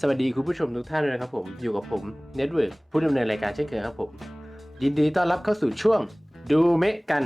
สวัสดีคุณผู้ชมทุกท่านเลยนะครับผม อยู่กับผมเน็ตเวิร์กผู้ดำเนินรายการเช่นเคยครับผม ยินดีต้อนรับเข้าสู่ช่วงดูเมะกัน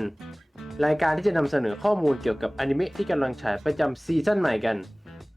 รายการที่จะนำเสนอข้อมูลเกี่ยวกับอนิเมะที่กำลังฉายประจำซีซั่นใหม่กัน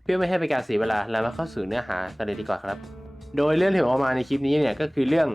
เพื่อไม่ให้เป็นการเสียเวลาเรามาเข้าสู่เนื้อหากันเลยดีกว่าครับ โดยเรื่องที่ผมเอามาในคลิปนี้เนี่ยก็คือเรื่อง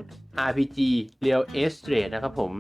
RPG Real Estate นะครับผม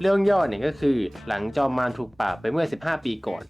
เรื่องย่อเนี่ยก็คือหลังจอมมารถูกปราบไปเมื่อ 15 ปีก่อน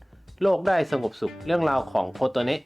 โลกได้สงบสุขเรื่องราวของโคโตเนะ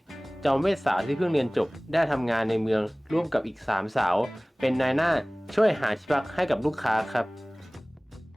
จอมเวทสาวที่เพิ่งเรียนจบได้ทำงานในเมืองร่วมกับอีก 3 สาว เป็นนายหน้าช่วยหาที่พักให้กับลูกค้าครับ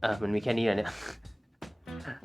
เออมันมีแค่นี้เหรอเนี่ย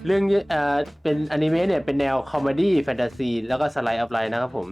เรื่องเอ่อเป็นอนิเมะเนี่ยเป็นแนวคอมเมดี้แฟนตาซีแล้วก็สไลด์ออฟไลน์นะครับผม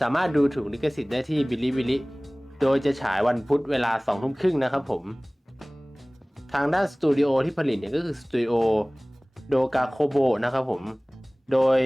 สามารถดูถูกลิขสิทธิ์ได้ที่บิลิบิลิโดยจะฉายวันพุธเวลา2ทุ่มครึ่งนะครับผม ทางด้านสตูดิโอที่ผลิตเนี่ยก็คือสตูดิโอโดกาโคโบนะครับผม โดย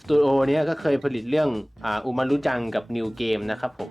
สตูดิโอเนี้ยก็เคยผลิตเรื่องอ่าอุมารุจังกับนิวเกมนะครับผม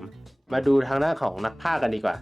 มาดูทางด้าของนักพากย์กันดีกว่า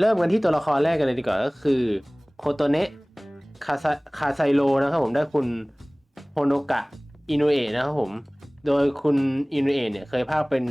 เริ่มกันที่ตัวละครแรกกันเลยดีกว่า ก็คือโคโตเนะคาซาคาไซโรนะครับผมได้คุณโฮโนกะอินุเอะนะครับผม โดยคุณอินุเอะเนี่ยเคยพากย์เป็น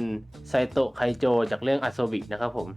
ไซโตะไคโจจากเรื่องอาโซบินะครับผม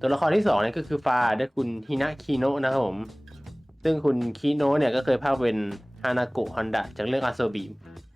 ตัวละครที่สองเนี่ยก็คือฟาได้คุณฮินะคิโนะนะครับผม ซึ่งคุณคิโนะเนี่ยก็เคยพากย์เป็น ฮานาโกะฮอนดะจากเรื่องอาโซบิ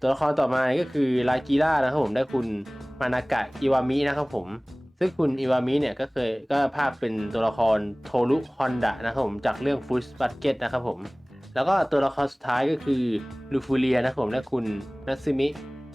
ตัวละครต่อมาก็คือลากิร่านะครับผมได้คุณมานากะอิวามินะครับผม ซึ่งคุณอิวามิเนี่ยก็เคยก็ภาคเป็นตัวละครโทรุฮอนดะนะครับผมจากเรื่องฟูสบัตเก็ตนะครับผม แล้วก็ตัวละครสุดท้ายก็คือลูฟูเรียนะครับผมและคุณนัซซึมิ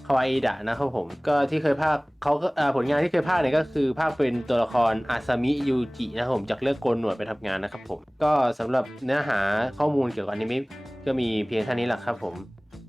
คาวาอิดะนะครับผมก็ที่เคยภาคเขาก็ผลงานที่เคยภาคเนี่ยก็คือภาคเป็นตัวละครอาซามิยูจินะครับผมจากเรื่องโกนหนวดไปทำงานนะครับผมก็สำหรับเนื้อหาข้อมูลเกี่ยวกับอนิเมะก็มีเพียงเท่านี้แหละครับผม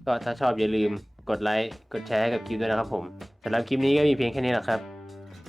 ก็ถ้าชอบอย่าลืมกดไลค์กดแชร์ให้กับคลิปด้วยนะครับผมสำหรับคลิปนี้ก็มีเพียงแค่นี้แหละครับ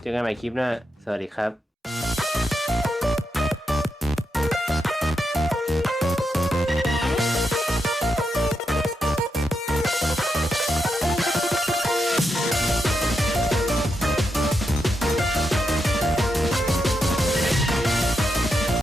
เจอกันใหม่คลิปหน้า สวัสดีครับ